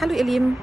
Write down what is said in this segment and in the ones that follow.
Hallo ihr Lieben.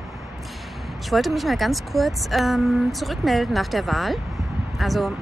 Ich wollte mich mal ganz kurz ähm, zurückmelden nach der Wahl. Also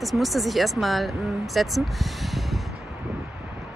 das musste sich erstmal ähm, setzen.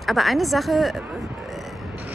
Aber eine Sache äh,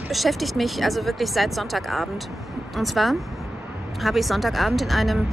beschäftigt mich also wirklich seit Sonntagabend. Und zwar habe ich Sonntagabend in einem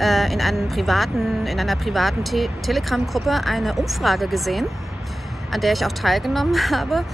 äh, in, einem privaten, in einer privaten Te Telegram-Gruppe eine Umfrage gesehen, an der ich auch teilgenommen habe.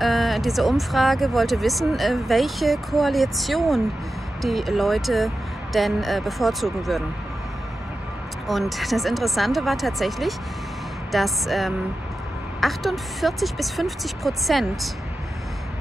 Äh, diese Umfrage wollte wissen, äh, welche Koalition die Leute denn äh, bevorzugen würden. Und das Interessante war tatsächlich, dass ähm, 48 bis 50 Prozent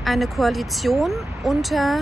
eine Koalition unter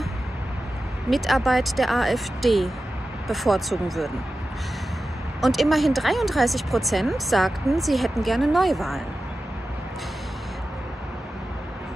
Mitarbeit der AfD bevorzugen würden. Und immerhin 33 Prozent sagten, sie hätten gerne Neuwahlen.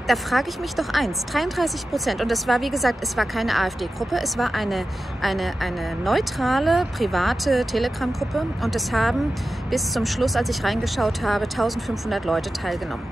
Da frage ich mich doch eins, 33 Prozent, und das war, wie gesagt, es war keine AfD-Gruppe, es war eine, eine, eine neutrale, private Telegram-Gruppe und es haben bis zum Schluss, als ich reingeschaut habe, 1500 Leute teilgenommen.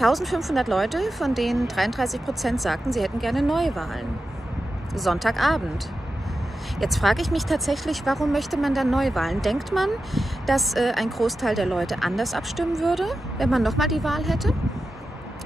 1500 Leute, von denen 33 Prozent sagten, sie hätten gerne Neuwahlen. Sonntagabend. Jetzt frage ich mich tatsächlich, warum möchte man dann Neuwahlen? Denkt man, dass äh, ein Großteil der Leute anders abstimmen würde, wenn man nochmal die Wahl hätte?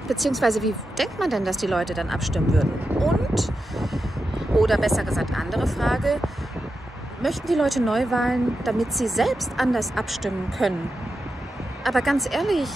Beziehungsweise, wie denkt man denn, dass die Leute dann abstimmen würden? Und, oder besser gesagt, andere Frage, möchten die Leute Neuwahlen, damit sie selbst anders abstimmen können? Aber ganz ehrlich,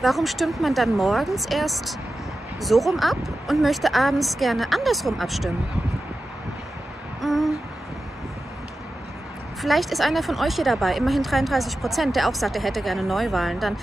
warum stimmt man dann morgens erst so rum ab und möchte abends gerne andersrum abstimmen? Hm. Vielleicht ist einer von euch hier dabei, immerhin 33 Prozent, der auch sagt, er hätte gerne Neuwahlen. Dann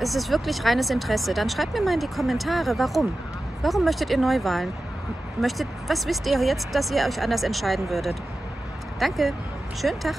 es ist wirklich reines Interesse, dann schreibt mir mal in die Kommentare, warum. Warum möchtet ihr Neuwahlen? Möchtet, was wisst ihr jetzt, dass ihr euch anders entscheiden würdet? Danke, schönen Tag.